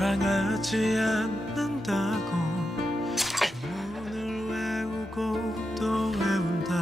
사랑하지 않는다고. 문을 외우고 또 외운다.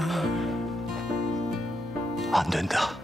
안 된다.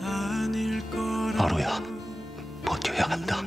아로야, 버텨야 한다.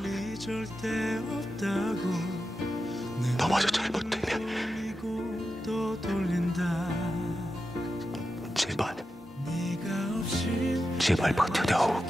너마저 잘못되면 제발, 제발 버텨다오.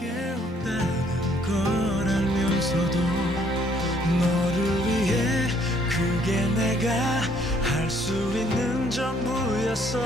내가 할 수 있는 전부였어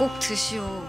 꼭 드시오.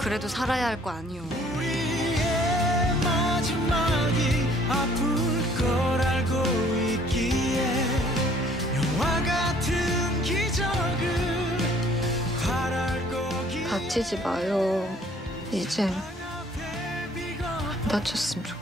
그래도 살아야 할 거 아니오. 우리의 마지막이 아플 걸 알고 있기에 영화 같은 기적을 바랄 거기 다치지 마요. 이젠 안 다쳤으면 좋겠어.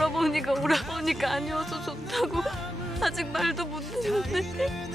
오라버니가 오라버니가 아니어서 좋다고 아직 말도 못했는데.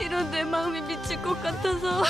이런 내 마음이 미칠 것 같아서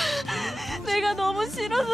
내가 너무 싫어서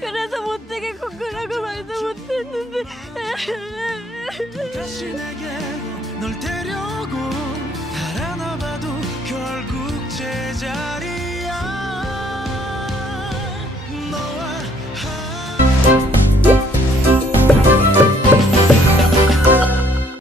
그래서 못되겠고 그러고 말도 못했는데